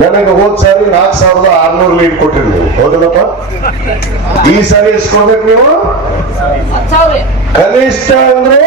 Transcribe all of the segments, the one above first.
ನನಗೆ ಹೋದ್ ಸಾರಿ ನಾಲ್ಕು ಸಾವಿರದ ಆರ್ನೂರು ಲೀಡ್ ಕೊಟ್ಟಿರಿ ನೀವು ಹೌದಲ್ಲಪ್ಪ? ಈ ಸಾರಿ ಎಷ್ಟು ಕೊಡ್ಬೇಕು ನೀವು? ಕನಿಷ್ಠ ಅಂದ್ರೆ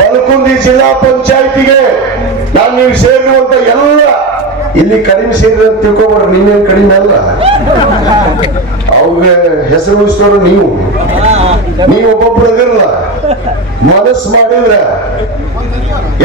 ಬಲಕುಂದಿ ಜಿಲ್ಲಾ ಪಂಚಾಯತಿಗೆ. ನಾನು ನೀವು ಸೇರಿರುವಂತ ಎಲ್ಲ. ಇಲ್ಲಿ ಕಡಿಮೆ ಸೇರಿದ ಅಂತ ತಿಳ್ಕೊಬೇಡ್ರಿ ನೀವೇನ್ ಕಡಿಮೆ ಅಲ್ಲ. ಅವ್ರಿಗೆ ಹೆಸರು ಉಳಿಸ್ತಾರ ನೀವು. ನೀವು ಒಬ್ಬೊಬ್ರು ಅದಿರಲ್ಲ ಮನಸ್ಸು ಮಾಡಿದ್ರೆ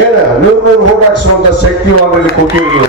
ಏನ ನೂರ್ ನೂರು ಹೋಗಾಕ್ಸುವಂತ ಹಾಕ್ಸುವಂತ ಶಕ್ತಿ ಅವರಲ್ಲಿ ಕೊಟ್ಟಿರ್ಲಿ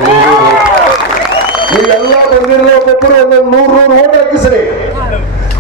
ನೀವೆಲ್ಲ ಬಂದಿರುವ ಒಬ್ಬೊಬ್ಬರು ಒಂದೊಂದು ನೂರ್ ನೂರು ಓಟ್ ಹಾಕಿಸ್ರಿ.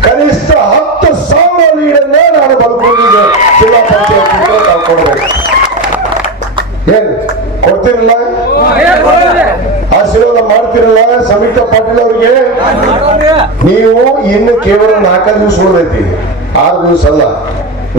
ಕನಿಷ್ಠ ಹತ್ತು ಸಾವಿರ ಲೀಡನ್ನೇ ನಾನು ಬಲ್ಕೊಂಡಿದ್ದೆ ಜಿಲ್ಲಾ ಪಂಚಾಯತ್ ಕೊಡ್ಬೇಕು. ಏನ್? ಕೊಡ್ತಿರಲ್ಲ? ಆಶೀರ್ವಾದ ಮಾಡ್ತಿರಲ್ಲ ಸಮೀಕ್ಷಾ ಪಾಟೀಲ್ ಅವರಿಗೆ? ನೀವು ಇನ್ನು ಕೇವಲ ನಾಲ್ಕು ದಿವಸ ಉಳಿದೈತಿ ಆರು ದಿವಸ ಅಲ್ಲ.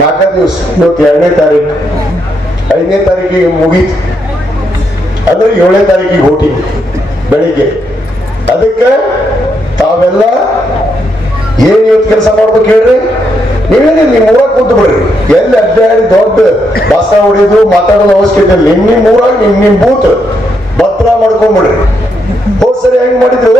ನಾಲ್ಕು ದಿವಸ. ಇವತ್ತು ಎರಡನೇ ತಾರೀಕು. ಐದನೇ ತಾರೀಕಿಗೆ ಮುಗೀತು. ಅಂದ್ರೆ ಏಳನೇ ತಾರೀಕಿಗೆ ಹೋಗಿ ಬೆಳಿಗ್ಗೆ. ಅದಕ್ಕೆ ತಾವೆಲ್ಲ ಏನ್ ಇವತ್ತು ಕೆಲಸ ಮಾಡ್ಬೇಕು ಹೇಳ್ರಿ? ನೀವೇನಿ ನಿಮ್ ಊರಾಗ ಕೂತು ಬಿಡ್ರಿ ಎಲ್ಲಿ ಅಡ್ಡಾಡಿ ದೊಡ್ಡ ಬಸ್ಸ ಹೊಡಿದು ಮಾತಾಡೋದು ಅವಶ್ಯಕತೆ ಇಲ್ಲ. ನಿಮ್ ನಿಮ್ ಊರಾಗ, ನಿಮ್ ನಿಮ್ ಬೂತ್ ಭದ್ರ ಮಾಡ್ಕೊಂಡ್ಬಿಡ್ರಿ ಹೋದ್ ಸರಿ ಹೆಂಗ್ ಮಾಡಿದ್ರಿ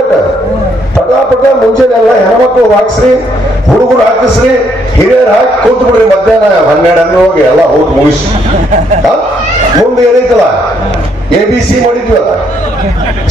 ಪಟ ಮುಂಜಾನೆ ಮುಂಚೆನೆ ಎಲ್ಲ ಹೆಣ್ಮಕ್ಳು ಹಾಕ್ಸ್ರಿ ಹುಡುಗರು ಹಾಕಿಸ್ರಿ ಹಿರಿಯರು ಹಾಕಿ ಕೂತ್ ಬಿಡ್ರಿ ಮಧ್ಯಾಹ್ನ ಹನ್ನೆರಡು ಹೋಗಿ ಎಲ್ಲ ಹೋಗಿ ಮುಗಿಸಿ? ಮುಂದೆ ಏನೈತಲ್ಲ? ಎ ಬಿ ಸಿ ಮಾಡಿದ್ವಲ್ಲ?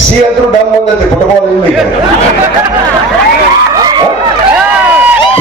ಸಿ ಅಂತೂ ಡಮ್ ಬಂದೈತಿ ಫುಟ್ಬಾಲ್ ಇಲ್ಲಿ.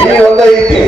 ಸಿ ಒಂದೇ ಐತಿ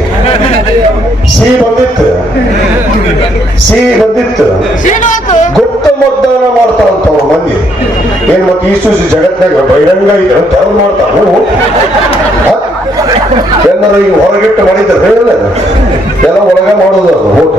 ಸಿ ಬಂದಿತ್ತು. ಸಿ ಬಂದಿತ್ತು. ಗುಪ್ತ ಮತದಾನ ಮಾಡ್ತಾರಂತ ಅವ್ರ ಮಂದಿ ಏನ್ ಮತ್ತೆ ಈ ಸೂಸಿ ಜಗತ್ನಾಗ ಬಹಿರಂಗ ಇದೆ ತೆರವು ಮಾಡ್ತಾರ ಎಲ್ಲರೂ ಈಗ ಹೊರಗಿಟ್ಟು ಮಾಡಿದ್ರೆ ಎಲ್ಲ ಒಳಗ ಮಾಡೋದು ಅದು ಓಟ್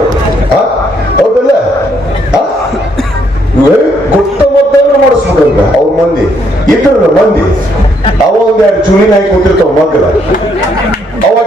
ಹೌದಲ್ಲ? ಗುಟ್ಟ ಮತದಾನ ಮಾಡಿಸ್ಬೇಕಂತ ಅವ್ರ ಮಂದಿ. ಇದ್ರ ಮಂದಿ. ಅವ ಒಂದ್ ಎರಡು ಹಾಕಿ ಕೂತಿರ್ತಾವ ಮಕ್ಕಳ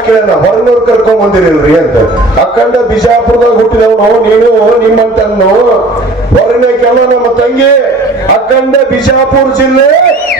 ಅವ ಹೊರನೂರ್ ಕರ್ಕೊಂಡ್ ಬಂದಿರಲ್ರಿ ಅಂತ ಅಖಂಡ ಬಿಜಾಪುರದಾಗ ಹುಟ್ಟಿದವನು ನೀನು ನಿಮ್ಮಂತನ್ನು ಹೊರನೇಕೆಲ್ಲ ನಮ್ಮ ತಂಗಿ ಅಕ್ಕಂಡ ಬಿಜಾಪುರ ಜಿಲ್ಲೆ,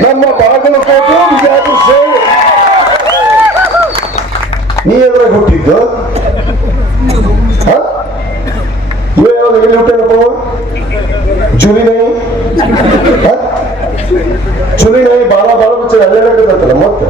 ನಮ್ಮ ಬಾಗಲಕೋಟೆ, ಬಿಜಾಪುರ ಸೇವೆ ನೀ ಎದ್ರ ಹುಟ್ಟಿದ್ದು? ಇವ ಯಾವ್ದು ಎಲ್ಲಿ ಅವ? ಜುಲಿನೈ? ಜುಲಿನೈ ಬಾಳ ಬಾಳ ಬಿಚ್ಚ ಅಲ್ಲೇ ಮತ್ತೆ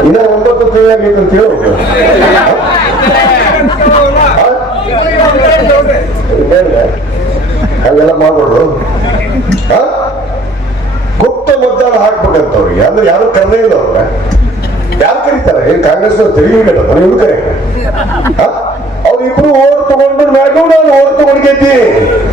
ಇನ್ನ ಒಂಬತ್ತು ತಿಂಗಳಾಗಿತ್ತು ಅಂತ ಹೇಳು. ಅಲ್ಲೆಲ್ಲ ಮಾಡ್ಬಿಡ್ರು? ಗುಪ್ತ ಮತದಾನ ಹಾಕ್ಬೇಕಂತ ಅವ್ರಿಗೆ ಅಂದ್ರೆ ಯಾರು ಕರ್ನೇ ಇಲ್ಲ ಅವ್ರ ಯಾರು ಕರೀತಾರೆ? ಏನ್ ಕಾಂಗ್ರೆಸ್ ತೆರೀಬೇಕಲ್ಲ ಇವ್ರು ಕರೆ ಅವ್ರು ಇಬ್ರು ಓಡ್ ತಗೊಂಡ್ಬಿಟ್ಟು ಮ್ಯಾಗೂ ನಾನು ಓಡ್ ತಗೊಂಡ್ ಗೆದ್ದಿ. ಏನ್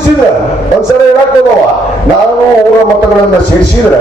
ಕೂಡಿಸಿದ್ರ ಒಂದ್ಸಲ ಹೇಳಾಕೋದವ ನಾನು ಅವರ ಮತಗಳನ್ನ ಸೇರಿಸಿದ್ರೆ,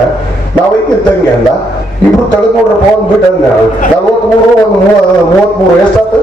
ನಾವು ಇದ್ದಂಗೆ ಅಲ್ಲ ಇಬ್ರು ತೆಗೆದು ನೋಡ್ರಪ್ಪ ಒಂದ್ ಬಿಟ್ಟು ನಲ್ವತ್ ಮೂರು ಒಂದ್ ಮೂವತ್ ಮೂರು ಎಷ್ಟಾತ?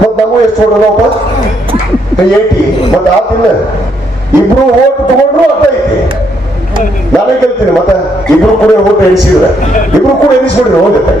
ಮತ್ ನಮಗೂ ಎಷ್ಟು ಹೊಡೋದಪ್ಪ ಏಟಿ ಮತ್ ಆತಿಲ್ಲ ಇಬ್ರು ಓಟ್ ತಗೊಂಡ್ರು ಅರ್ಥ ಐತಿ. ನಾನೇ ಕೇಳ್ತೀನಿ ಮತ್ತೆ. ಇಬ್ರು ಕೂಡ ಓಟ್ ಎಣಿಸಿದ್ರೆ. ಇಬ್ರು ಕೂಡ ಎಣಿಸ್ಬಿಡ್ರಿ, ಹೋಗುತ್ತೆ.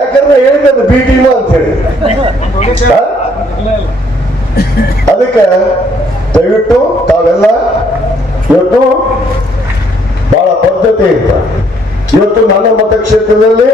ಯಾಕಂದ್ರೆ ಹೇಳಿದ್ರೆ ಅದು ಬಿ ಅಂತ ಹೇಳಿ? ಅದಕ್ಕೆ ದಯವಿಟ್ಟು ತಾವೆಲ್ಲ ಇವತ್ತು ಬಹಳ ಪದ್ಧತಿ ಇರ್ತ. ಇವತ್ತು ನನ್ನ ಮತಕ್ಷೇತ್ರದಲ್ಲಿ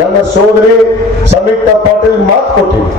ನನ್ನ ಸೋದರಿ ಸಂಯುಕ್ತ ಪಾಟೀಲ್ ಮಾತು ಕೊಟ್ಟಿವಿ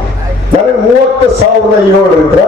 ನನಗೆ ಮೂವತ್ತು ಸಾವಿರದ ಏಳರಿಂದ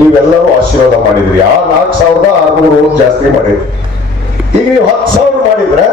ನೀವೆಲ್ಲರೂ ಆಶೀರ್ವಾದ ಮಾಡಿದ್ರಿ. ಆ ನಾಲ್ಕು ಸಾವಿರದ ಆರ್ನೂರು ಜಾಸ್ತಿ ಮಾಡಿದ್ರಿ. ಈಗ ನೀವು ಹತ್ತು ಸಾವಿರ ಮಾಡಿದ್ರೆ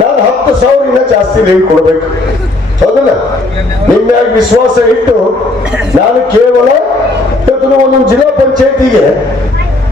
ನಾನು ಹತ್ತು ಸಾವಿರ ಇನ್ನ ಜಾಸ್ತಿ ನೀವು ಕೊಡ್ಬೇಕು. ಹೌದಲ್ಲ? ನಿಮ್ಮ ಮ್ಯಾಗ ವಿಶ್ವಾಸ ಇಟ್ಟು ನಾನು ಕೇವಲ ಒಂದೊಂದು ಜಿಲ್ಲಾ ಪಂಚಾಯತಿಗೆ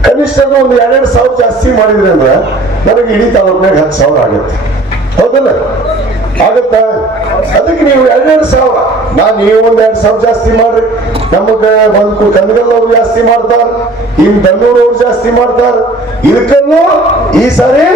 ಕನಿಷ್ಠ ಒಂದು ಎರಡೆರಡು ಸಾವಿರ ಜಾಸ್ತಿ ಮಾಡಿದ್ರೆ ಅಂದ್ರೆ ನನಗೆ ಇಡೀ ತಾಲೂಕಿನಾಗ ಹತ್ತು ಸಾವಿರ ಆಗುತ್ತೆ. ಹೌದಲ್ಲ? ಆಗತ್ತಾ? ಅದಕ್ಕೆ ನೀವು ಎರಡೆರಡು ಸಾವಿರ. ನಾನು ನೀವು ಒಂದ್ ಎರಡು ಸಾವಿರ ಜಾಸ್ತಿ ಮಾಡ್ರಿ. ನಮಗ ಒಂದು ಕಂದಗಲ್ ಅವ್ರು ಜಾಸ್ತಿ ಮಾಡ್ತಾರ. ಇನ್ ಬೆಂಗಳೂರು ಅವ್ರು ಜಾಸ್ತಿ ಮಾಡ್ತಾರ. ಇದಕ್ಕನ್ನು ಈ ಸಾರಿ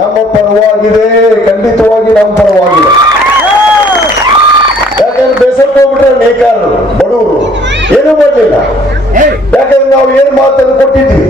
ನಮ್ಮ ಪರವಾಗಿದೆ. ಖಂಡಿತವಾಗಿ ನಮ್ಮ ಪರವಾಗಿದೆ. ಯಾಕಂದ್ರೆ ಬೇಸರ ಹೋಗ್ಬಿಟ್ರೆ ನೇಕಾರರು ಬಡವರು. ಏನೂ ಮಾಡಲಿಲ್ಲ. ಯಾಕಂದ್ರೆ ನಾವು ಏನ್ ಮಾತನ್ನು ಕೊಟ್ಟಿದ್ವಿ?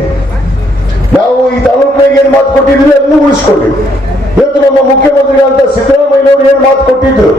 ನಾವು ಈ ತಾಲೂಕಿನಾಗ ಏನ್ ಮಾತು ಕೊಟ್ಟಿದ್ವಿ ಅದನ್ನು ಉಳಿಸ್ಕೊಂಡಿವಿ. ಇವತ್ತು ನಮ್ಮ ಮುಖ್ಯಮಂತ್ರಿಗಳಂತ ಸಿದ್ದರಾಮಯ್ಯನವರು ಏನ್ ಮಾತು ಕೊಟ್ಟಿದ್ರು?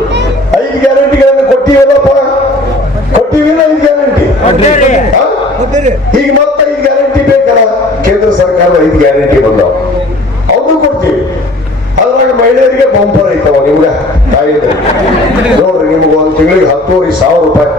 ಐದು ಗ್ಯಾರಂಟಿಗಳನ್ನು ಕೊಟ್ಟಿವಲ್ಲಪ್ಪ. ಕೊಟ್ಟಿವಿಲ್ಲ ಐದು ಗ್ಯಾರಂಟಿ? ಈಗ ಮತ್ತೆ ಐದು ಗ್ಯಾರಂಟಿ ಬೇಕಲ್ಲ? ಕೇಂದ್ರ ಸರ್ಕಾರದ ಐದು ಗ್ಯಾರಂಟಿ ಬಂದವು. ಅವನು ಕೊಡ್ತೀವಿ. ಮಹಿಳೆಯರಿಗೆ ಬಂಪರ್ ಐತವ ನಿಮ್ಗೆ? ತಾಯಿದ್ರೆ ನೋಡ್ರಿ, ನಿಮ್ಗೆ ಒಂದ್ ತಿಂಗಳಿಗೆ ಹತ್ತುವರೆ ಸಾವಿರ ರೂಪಾಯಿ.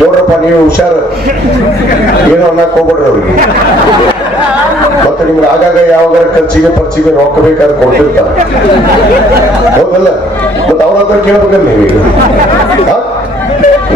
ನೋಡ್ರಪ್ಪ, ನೀವು ಹುಷಾರು. ಏನು ಅನ್ನಕ್ ಹೋಗ್ಬೇಡ್ರಿ ಅವ್ರಿಗೆ. ಮತ್ತೆ ನಿಮ್ಗೆ ಆಗಾಗ ಯಾವಾಗ ಖರ್ಚಿಗೆ ಪರ್ಚಿಗೆ ರೊಕ್ಕ ಬೇಕಾದ್ರೆ ಕೊಡ್ತಿರ್ತಾರೆ. ಹೌದಲ್ಲ? ಮತ್ತೆ ಅವ್ರ ಹತ್ರ ಕೇಳ್ಬೇಕಲ್ಲ ನೀವೀಗ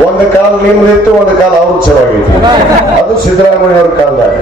ಒಂದ್ ಕಾಲ ನಿಮ್ದಿತ್ತು, ಒಂದ್ ಕಾಲ ಅವ್ರ ಚೆನ್ನಾಗೈತಿ ಅದು ಸಿದ್ದರಾಮಯ್ಯ ಅವ್ರ ಕಾಲದಾಗ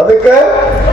ಅದಕ್ಕೆ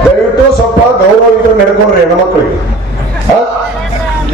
ದಯವಿಟ್ಟು ಸ್ವಲ್ಪ ಗೌರವ ಇದ್ರೆ ನಡ್ಕೊಂಡ್ರಿ ಹೆಣ್ಮಕ್ಳಿಗೆ?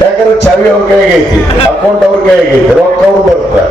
ಯಾಕಂದ್ರೆ ಚಾವಿ ಅವ್ರ ಕೈಗೆ ಐತಿ ಅಕೌಂಟ್ ಅವ್ರ ಕೈಗೆ ಐತಿ, ರೊಕ್ಕ ಅವ್ರು ಬರುತ್ತೆ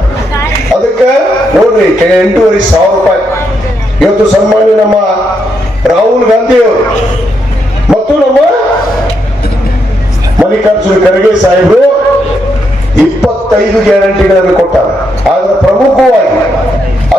ಅದಕ್ಕೆ ನೋಡ್ರಿ ಎಂಟೂವರೆ ಸಾವಿರ ರೂಪಾಯಿ. ಇವತ್ತು ಸನ್ಮಾನ್ಯ ನಮ್ಮ ರಾಹುಲ್ ಗಾಂಧಿ ಅವರು. ಮತ್ತು ನಮ್ಮ ಮಲ್ಲಿಕಾರ್ಜುನ ಖರ್ಗೆ ಸಾಹೇಬರು ಇಪ್ಪತ್ತೈದು ಗ್ಯಾರಂಟಿಗಳನ್ನು ಕೊಟ್ಟಾರ. ಆದ್ರೆ ಪ್ರಮುಖವಾಗಿ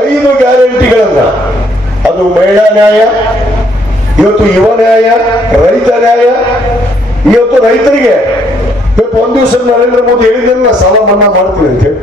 ಐದು ಗ್ಯಾರಂಟಿಗಳನ್ನ. ಅದು ಮಹಿಳಾ ನ್ಯಾಯ, ಇವತ್ತು ಯುವ ನ್ಯಾಯ, ರೈತ ನ್ಯಾಯ ಇವತ್ತು ರೈತರಿಗೆ ಇವತ್ತು ಒಂದ್ ದಿವಸ ನರೇಂದ್ರ ಮೋದಿ ಹೇಳಿದ್ರೆ ಸಾಲ ಮನ್ನಾ ಮಾಡ್ತೀವಿ ಅಂತ ಹೇಳಿ.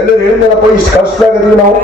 ಎಲ್ಲರೂ ಹೇಳಿದ್ರಪ್ಪ ಇಷ್ಟು ಕಷ್ಟದಾಗಿದ್ವಿ ನಾವು.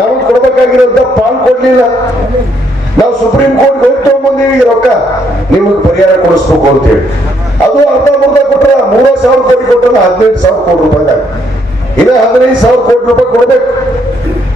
ನಾವು ಕೊಡ್ಬೇಕಾಗಿರೋಂತ ಪಾನ್ ಕೊಡ್ಲಿಲ್ಲ. ನಾವು ಸುಪ್ರೀಂ ಕೋರ್ಟ್ ಹೋಗಿ ತಗೊಂಡ್ಬಂದೀವಿ ರೊಕ್ಕ. ನಿಮಗೆ ಪರಿಹಾರ ಕೊಡಿಸ್ಬೇಕು ಅಂತೇಳಿ ಅದು ಅರ್ಧ ಮುರ್ಧ ಕೊಟ್ರ ಮೂರು ಸಾವಿರ ಕೋಟಿ ಕೊಟ್ಟರೆ ಹದಿನೈದು ಸಾವಿರ ಕೋಟಿ ರೂಪಾಯಿದಾಗ ಇನ್ನ ಹದಿನೈದು ಸಾವಿರ ಕೋಟಿ ರೂಪಾಯಿ ಕೊಡ್ಬೇಕು.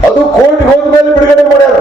ಅದು ಕೋರ್ಟ್ ಹೋದ್ಮೇಲೆ ಬಿಡುಗಡೆ ಮಾಡ್ಯಾರ.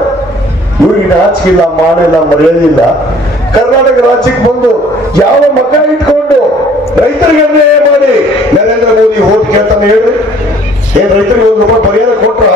ಇವ್ರಿಗೆ ನಾಚಿಕಿಲ್ಲ ಮಾಡಿಲ್ಲ ಮರ್ಯಾದಿಲ್ಲ ಕರ್ನಾಟಕ ರಾಜ್ಯಕ್ಕೆ ಬಂದು ಯಾವ ಮಕ ಇಟ್ಕೊಂಡು ರೈತರಿಗೆ ಅನ್ಯಾಯ ಮಾಡಿ ನರೇಂದ್ರ ಮೋದಿ ಓಟ್ ಕೇಳ್ತಾನೆ ಹೇಳ್ರಿ. ಏನ್ ರೈತರಿಗೆ ಒಂದು ರೂಪಾಯಿ ಪರಿಹಾರ ಕೊಟ್ರ?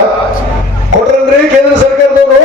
ಕೊಟ್ರನ್ರಿ ಕೇಂದ್ರ ಸರ್ಕಾರದವರು?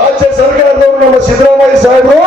ರಾಜ್ಯ ಸರ್ಕಾರದವರು ನಮ್ಮ ಸಿದ್ದರಾಮಯ್ಯ ಸಾಹೇಬರು?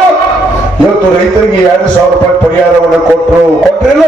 ಇವತ್ತು ರೈತರಿಗೆ ಎರಡು ಸಾವಿರ ರೂಪಾಯಿ ಪರಿಹಾರವನ್ನು ಕೊಟ್ರು. ಕೊಟ್ರಿಲ್ಲ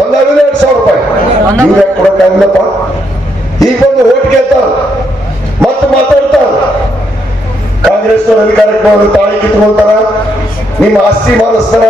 ಬಂದಾಗಲೇ ಎರಡು ಸಾವಿರ ರೂಪಾಯಿ. ನೀವ್ ಯಾಕೆ ಈಗ ಬಂದು ಓಟ್ ಕೇಳ್ತಾರ. ಮತ್ತೆ ಮಾತಾಡ್ತಾರ. ಕಾಂಗ್ರೆಸ್ ಅಧಿಕಾರಕ್ಕೆ ಬಂದು ತಾಳಿ ಕಿತ್ಕೊಳ್ತಾರ ನಿಮ್ಮ ಆಸ್ತಿ ಮಾಲಿಸ್ತಾರ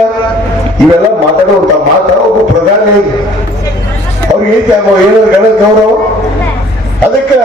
ಇವೆಲ್ಲ ಮಾತಾಡುವಂತ ಮಾತ ಒಬ್ಬ ಪ್ರಧಾನಿ. ಅವ್ರಿಗೆ ಐತೆ ಏನಾದ್ರು ಗಣ ಗೌರವ? ಅದಕ್ಕೆ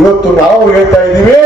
ಇವತ್ತು ನಾವು ಹೇಳ್ತಾ ಇದ್ದೀವಿ,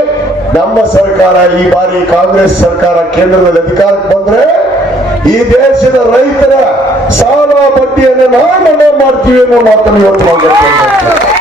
ನಮ್ಮ ಸರ್ಕಾರ, ಈ ಬಾರಿ ಕಾಂಗ್ರೆಸ್ ಸರ್ಕಾರ ಕೇಂದ್ರದಲ್ಲಿ ಅಧಿಕಾರಕ್ಕೆ ಬಂದ್ರೆ ಈ ದೇಶದ ರೈತರ ಸಾಲ ಬಡ್ಡಿಯನ್ನು ನಾವು ಮನ್ನಾ ಮಾಡ್ತೀವಿ ಅನ್ನೋ ಮಾತನ್ನು ಇವತ್ತು.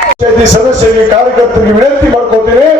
ಪಂಚಾಯತಿ ಸದಸ್ಯರಿಗೆ, ಕಾರ್ಯಕರ್ತರಿಗೆ ವಿನಂತಿ ಮಾಡ್ಕೋತೀನಿ.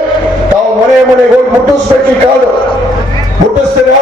ತಾವು ಮನೆ ಮನೆಗೆ ಹೋಗಿ ಮುಟ್ಟಿಸ್ಬೇಕು ಈ ಕಾರ್ಡ್ ಮುಟ್ಟಿಸ್ತೀರಾ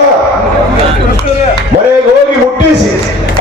ಮನೆಗೆ ಹೋಗಿ ಮುಟ್ಟಿಸಿ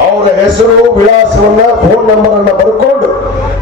ಅವರ ಹೆಸರು ವಿಳಾಸವನ್ನ ಫೋನ್ ನಂಬರ್ ಅನ್ನ ಬರ್ಕೊಂಡು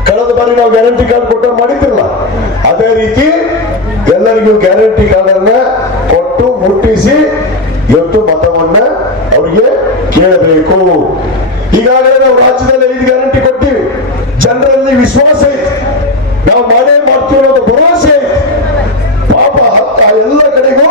ಕಳೆದ ಬಾರಿ ನಾವು ಗ್ಯಾರಂಟಿ ಕಾರ್ಡ್ ಕೊಟ್ಟ ಅದೇ ರೀತಿ ಎಲ್ಲರಿಗೂ ಗ್ಯಾರಂಟಿ ಕಾರ್ಡ್ ಅನ್ನ ಕೊಟ್ಟು ಮುಟ್ಟಿಸಿ ಇವತ್ತು ಮತವನ್ನ ಅವರಿಗೆ ಕೇಳಬೇಕು. ಈಗಾಗಲೇ ನಾವು ರಾಜ್ಯದಲ್ಲಿ ಐದು ಗ್ಯಾರಂಟಿ ಕೊಟ್ಟಿವಿ. ಜನರಲ್ಲಿ ವಿಶ್ವಾಸ ಐತಿ ನಾವು ಮಾಡೇ ಮಾಡ್ತೀವಿ ಭರವಸೆ ಐತಿ ಪಾಪ ಹತ್ತ ಎಲ್ಲ ಕಡೆಗೂ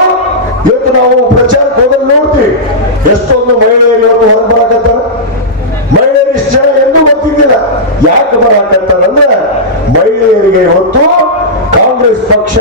ಇವತ್ತು ನಾವು ಪ್ರಚಾರಕ್ಕೆ ಹೋದಲ್ಲಿ ನೋಡ್ತೀವಿ ಎಷ್ಟೊಂದು ಮಹಿಳೆಯರು ಇವತ್ತು ಹೊರಗೆ ಬರಾಕತ್ತಾರ ಮಹಿಳೆಯರು ಇಷ್ಟು ಜನ ಎಂದೂ ಗೊತ್ತಿದ್ದಿಲ್ಲ ಯಾಕೆ ಬರಾಕತ್ತಾರ ಅಂದ್ರೆ ಮಹಿಳೆಯರಿಗೆ ಇವತ್ತು ಕಾಂಗ್ರೆಸ್ ಪಕ್ಷ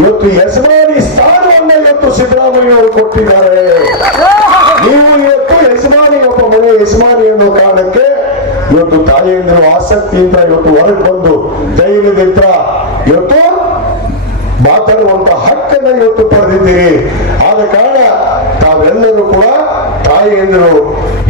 ಇವತ್ತು ಯಜಮಾನಿ ಸ್ಥಾನವನ್ನ ಇವತ್ತು ಸಿದ್ದರಾಮಯ್ಯ ಅವರು ಕೊಟ್ಟಿದ್ದಾರೆ. ನೀವು ಇವತ್ತು ಯಜಮಾನಿ ಒಬ್ಬ ಮನೆ ಯಜಮಾನಿ ಅನ್ನೋ ಕಾರಣಕ್ಕೆ ಇವತ್ತು ತಾಯಿಯಂದಿರು ಆಸಕ್ತಿಯಿಂದ ಇವತ್ತು ಹೊರಗೆ ಬಂದು ಧೈರ್ಯದಿಂದ ಇವತ್ತು ಮಾತಾಡುವಂತ ಹಕ್ಕನ್ನ ಇವತ್ತು ಪಡೆದಿದ್ದೀರಿ. ಆದ ಕಾರಣ ತಾವೆಲ್ಲರೂ ಕೂಡ ತಾಯಿಯಂದಿರು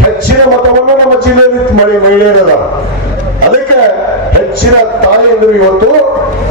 ಹೆಚ್ಚಿನ ಮತವನ್ನು ನಮ್ಮ ಜಿಲ್ಲೆಯಲ್ಲಿ ಮಳೆ ಮಹಿಳೆಯರದ ಅದಕ್ಕೆ ಹೆಚ್ಚಿನ ತಾಯಿಯಂದ್ರು ಇವತ್ತು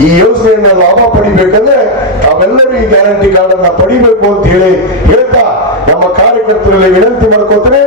ಈ ಯೋಜನೆಯನ್ನ ಲಾಭ ಪಡಿಬೇಕಂದ್ರೆ ತಾವೆಲ್ಲರೂ ಈ ಗ್ಯಾರಂಟಿ ಕಾರ್ಡ್ ಅನ್ನ ಪಡಿಬೇಕು ಅಂತ ಹೇಳಿ ಹೇಳ್ತಾ ನಮ್ಮ ಕಾರ್ಯಕರ್ತರಲ್ಲಿ ವಿನಂತಿ ಮಾಡ್ಕೋತಾರೆ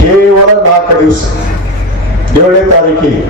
ಕೇವಲ ನಾಲ್ಕು ದಿವಸ. ಏಳನೇ ತಾರೀಕಿಗೆ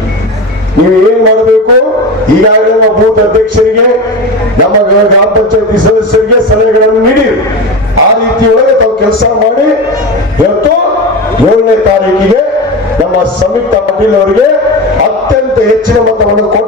ನೀವು ಏನ್ ಮಾಡಬೇಕು? ಈಗಾಗಲೇ ನಮ್ಮ ಬೂತ್ ಅಧ್ಯಕ್ಷರಿಗೆ, ನಮ್ಮ ಗ್ರಾಮ ಪಂಚಾಯತಿ ಸದಸ್ಯರಿಗೆ ಸಲಹೆಗಳನ್ನು ನೀಡಿ. ಆ ರೀತಿಯೊಳಗೆ ತಾವು ಕೆಲಸ ಮಾಡಿ, ಇವತ್ತು ಏಳನೇ ತಾರೀಕಿಗೆ ನಮ್ಮ ಸಂಯುಕ್ತ ಪಾಟೀಲ್ ಅವರಿಗೆ ಹೆಚ್ಚಿನ ಮತವನ್ನು ಕೊಟ್ಟು ಆಶೀರ್ವಾದ